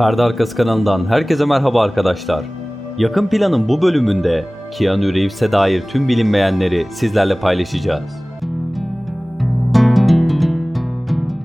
Perde Arkası kanalından herkese merhaba arkadaşlar. Yakın planın bu bölümünde Keanu Reeves'e dair tüm bilinmeyenleri sizlerle paylaşacağız.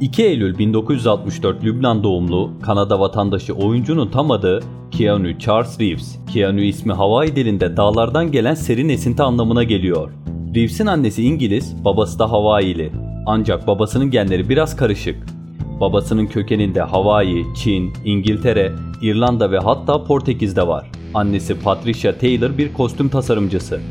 2 Eylül 1964 Lübnan doğumlu Kanada vatandaşı oyuncunun tam adı Keanu Charles Reeves. Keanu ismi Hawaii dilinde dağlardan gelen serin esinti anlamına geliyor. Reeves'in annesi İngiliz, babası da Hawaii'li. Ancak babasının genleri biraz karışık. Babasının kökeninde Hawaii, Çin, İngiltere, İrlanda ve hatta Portekiz'de var. Annesi Patricia Taylor bir kostüm tasarımcısı.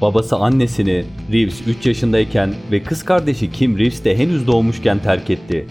Babası annesini Reeves 3 yaşındayken ve kız kardeşi Kim Reeves de henüz doğmuşken terk etti.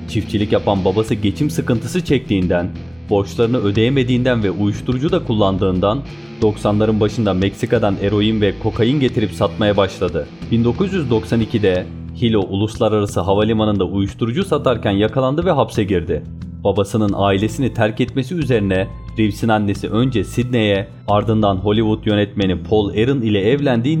Çiftçilik yapan babası geçim sıkıntısı çektiğinden, borçlarını ödeyemediğinden ve uyuşturucu da kullandığından 90'ların başında Meksika'dan eroin ve kokain getirip satmaya başladı. 1992'de Hilo Uluslararası Havalimanı'nda uyuşturucu satarken yakalandı ve hapse girdi. Babasının ailesini terk etmesi üzerine Reeves'in annesi önce Sydney'e ardından Hollywood yönetmeni Paul Aaron ile evlendiği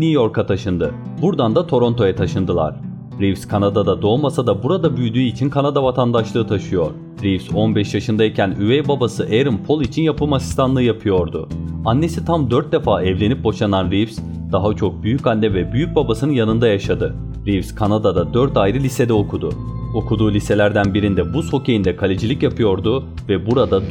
New York'a taşındı. Buradan da Toronto'ya taşındılar. Reeves Kanada'da doğmasa da burada büyüdüğü için Kanada vatandaşlığı taşıyor. Reeves 15 yaşındayken üvey babası Aaron Paul için yapım asistanlığı yapıyordu. Annesi tam 4 defa evlenip boşanan Reeves daha çok büyük anne ve büyük babasının yanında yaşadı. Reeves Kanada'da 4 ayrı lisede okudu. Okuduğu liselerden birinde buz hokeyinde kalecilik yapıyordu ve burada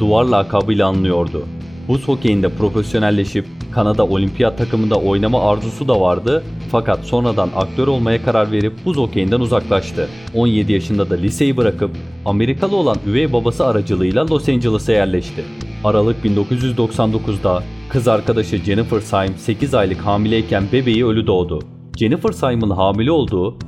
duvar lakabıyla anılıyordu. Buz hokeyinde profesyonelleşip Kanada olimpiyat takımında oynama arzusu da vardı fakat sonradan aktör olmaya karar verip buz hokeyinden uzaklaştı. 17 yaşında da liseyi bırakıp Amerikalı olan üvey babası aracılığıyla Los Angeles'a yerleşti. Aralık 1999'da kız arkadaşı Jennifer Syme 8 aylık hamileyken bebeği ölü doğdu. Jennifer Syme'ın hamile olduğu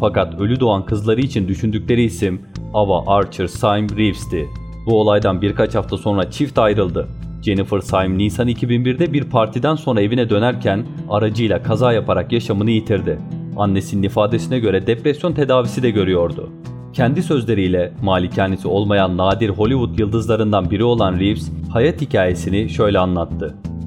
fakat ölü doğan kızları için düşündükleri isim Ava Archer Syme Reeves'ti. Bu olaydan birkaç hafta sonra çift ayrıldı. Jennifer Syme Nisan 2001'de bir partiden sonra evine dönerken aracıyla kaza yaparak yaşamını yitirdi. Annesinin ifadesine göre depresyon tedavisi de görüyordu. Kendi sözleriyle malikanesi olmayan nadir Hollywood yıldızlarından biri olan Reeves hayat hikayesini şöyle anlattı.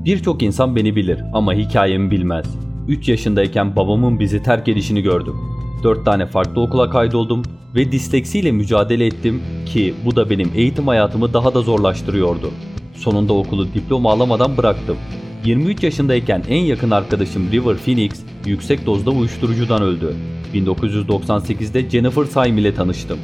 Birçok insan beni bilir ama hikayemi bilmez. 3 yaşındayken babamın bizi terk edişini gördüm. 4 tane farklı okula kaydoldum ve disleksiyle mücadele ettim ki bu da benim eğitim hayatımı daha da zorlaştırıyordu. Sonunda okulu diploma alamadan bıraktım. 23 yaşındayken en yakın arkadaşım River Phoenix yüksek dozda uyuşturucudan öldü. 1998'de Jennifer Syme ile tanıştım.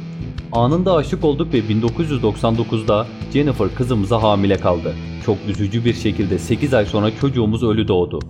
Anında aşık olduk ve 1999'da Jennifer kızımıza hamile kaldı. Çok üzücü bir şekilde 8 ay sonra çocuğumuz ölü doğdu.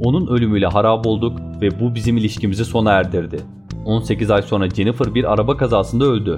Onun ölümüyle harap olduk ve bu bizim ilişkimizi sona erdirdi. 18 ay sonra Jennifer bir araba kazasında öldü.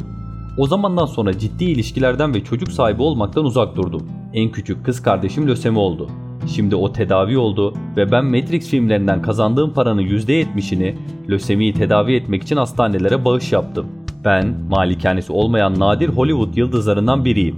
O zamandan sonra ciddi ilişkilerden ve çocuk sahibi olmaktan uzak durdum. En küçük kız kardeşim lösemi oldu. Şimdi o tedavi oldu ve ben Matrix filmlerinden kazandığım paranın %70'ini lösemiyi tedavi etmek için hastanelere bağış yaptım. Ben malikanesi olmayan nadir Hollywood yıldızlarından biriyim.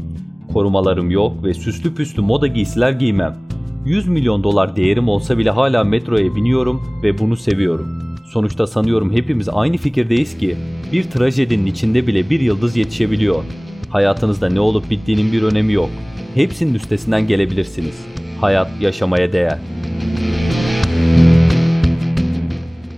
Korumalarım yok ve süslü püslü moda giysiler giymem. 100 milyon dolar değerim olsa bile hala metroya biniyorum ve bunu seviyorum. Sonuçta sanıyorum hepimiz aynı fikirdeyiz ki bir trajedinin içinde bile bir yıldız yetişebiliyor. Hayatınızda ne olup bittiğinin bir önemi yok. Hepsinin üstesinden gelebilirsiniz. Hayat yaşamaya değer.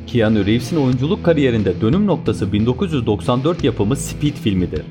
Keanu Reeves'in oyunculuk kariyerinde dönüm noktası 1994 yapımı Speed filmidir.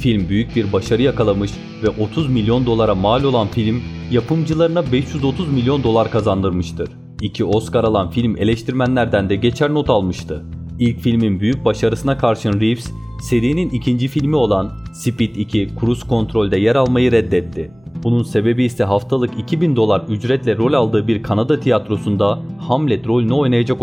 Film büyük bir başarı yakalamış ve 30 milyon dolara mal olan film yapımcılarına 530 milyon dolar kazandırmıştır. İki Oscar alan film eleştirmenlerden de geçer not almıştı. İlk filmin büyük başarısına karşın Reeves, serinin ikinci filmi olan Speed 2 Cruise Control'de yer almayı reddetti. Bunun sebebi ise haftalık 2000 dolar ücretle rol aldığı bir Kanada tiyatrosunda Hamlet rolünü oynayacak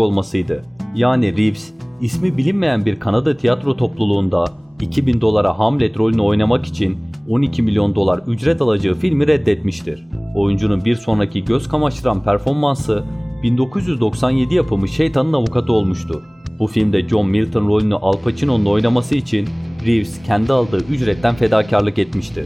olmasıydı. Yani Reeves, ismi bilinmeyen bir Kanada tiyatro topluluğunda 2000 dolara Hamlet rolünü oynamak için 12 milyon dolar ücret alacağı filmi reddetmiştir. Oyuncunun bir sonraki göz kamaştıran performansı 1997 yapımı Şeytanın Avukatı olmuştu. Bu filmde John Milton rolünü Al Pacino'nun oynaması için Reeves kendi aldığı ücretten fedakarlık etmişti.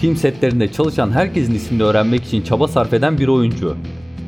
Film setlerinde çalışan herkesin ismini öğrenmek için çaba sarf eden bir oyuncu.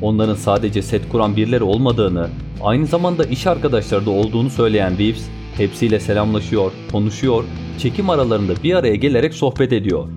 Onların sadece set kuran birileri olmadığını, aynı zamanda iş arkadaşları da olduğunu söyleyen Reeves, hepsiyle selamlaşıyor, konuşuyor, çekim aralarında bir araya gelerek sohbet ediyor.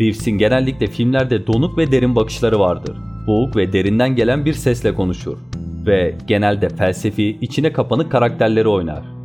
Reeves'in genellikle filmlerde donuk ve derin bakışları vardır. Boğuk ve derinden gelen bir sesle konuşur ve genelde felsefi, içine kapanık karakterleri oynar.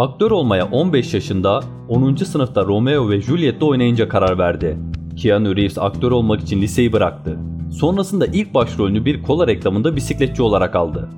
Aktör olmaya 15 yaşında 10. sınıfta Romeo ve Juliet'te oynayınca karar verdi. Keanu Reeves aktör olmak için liseyi bıraktı. Sonrasında ilk başrolünü bir kola reklamında bisikletçi olarak aldı.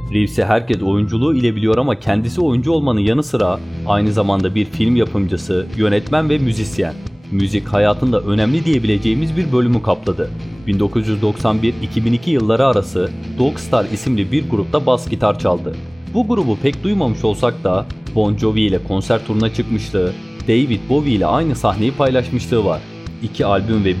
Reeves'i herkes oyunculuğu ile biliyor ama kendisi oyuncu olmanın yanı sıra aynı zamanda bir film yapımcısı, yönetmen ve müzisyen. Müzik hayatında önemli diyebileceğimiz bir bölümü kapladı. 1991-2002 yılları arası Dogstar isimli bir grupta bas gitar çaldı. Bu grubu pek duymamış olsak da Bon Jovi ile konser turuna çıkmışlığı, David Bowie ile aynı sahneyi paylaşmışlığı var. İki albüm ve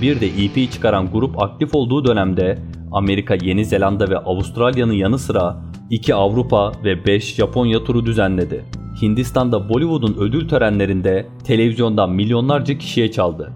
bir de EP çıkaran grup aktif olduğu dönemde Amerika, Yeni Zelanda ve Avustralya'nın yanı sıra 2 Avrupa ve 5 Japonya turu düzenledi. Hindistan'da Bollywood'un ödül törenlerinde televizyondan milyonlarca kişiye çaldı.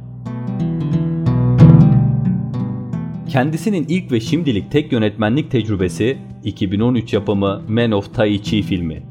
Kendisinin ilk ve şimdilik tek yönetmenlik tecrübesi 2013 yapımı Man of Tai Chi filmi.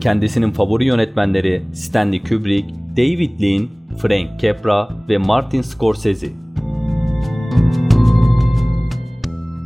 Kendisinin favori yönetmenleri Stanley Kubrick, David Lean, Frank Capra ve Martin Scorsese.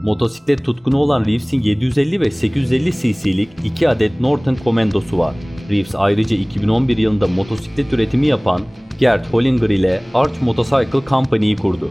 Motosiklet tutkunu olan Reeves'in 750 ve 850 cc'lik 2 adet Norton Commando'su var. Reeves ayrıca 2011 yılında motosiklet üretimi yapan Gert Hollinger ile Arch Motorcycle Company'yi kurdu.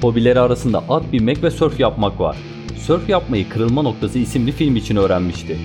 Hobileri arasında at binmek ve surf yapmak var. Surf yapmayı Kırılma Noktası isimli film için öğrenmişti.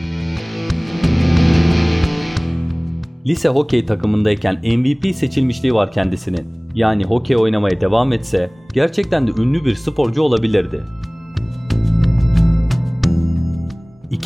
Lise hokey takımındayken MVP seçilmişliği var kendisinin. Yani hokey oynamaya devam etse gerçekten de ünlü bir sporcu olabilirdi.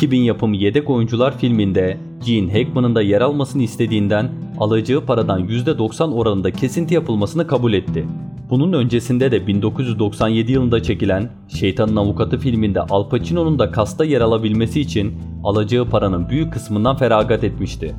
2000 yapımı Yedek Oyuncular filminde Gene Hackman'ın da yer almasını istediğinden alacağı paradan %90 oranında kesinti yapılmasını kabul etti. Bunun öncesinde de 1997 yılında çekilen Şeytanın Avukatı filminde Al Pacino'nun da kasta yer alabilmesi için alacağı paranın büyük kısmından feragat etmişti.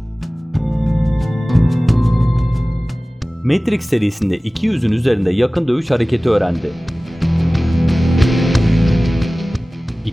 Matrix serisinde 200'ün üzerinde yakın dövüş hareketi öğrendi.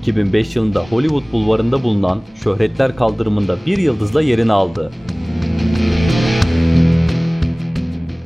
2005 yılında Hollywood bulvarında bulunan Şöhretler Kaldırımında bir yıldızla yerini aldı.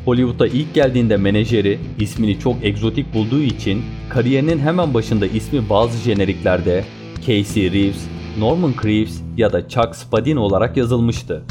Hollywood'a ilk geldiğinde menajeri ismini çok egzotik bulduğu için kariyerinin hemen başında ismi bazı jeneriklerde Casey Reeves, Norman Reeves ya da Chuck Spadin olarak yazılmıştı.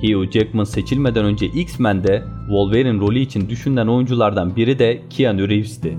Hugh Jackman seçilmeden önce X-Men'de Wolverine rolü için düşünülen oyunculardan biri de Keanu Reeves'ti.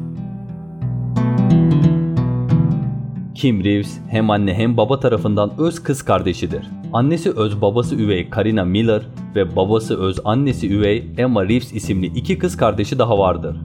Kim Reeves hem anne hem baba tarafından öz kız kardeşidir. Annesi öz babası üvey Karina Miller ve babası öz annesi üvey Emma Reeves isimli iki kız kardeşi daha vardır.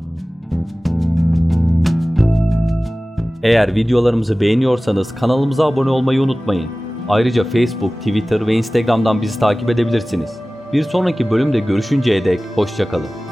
Eğer videolarımızı beğeniyorsanız kanalımıza abone olmayı unutmayın. Ayrıca Facebook, Twitter ve Instagram'dan bizi takip edebilirsiniz. Bir sonraki bölümde görüşünceye dek hoşçakalın.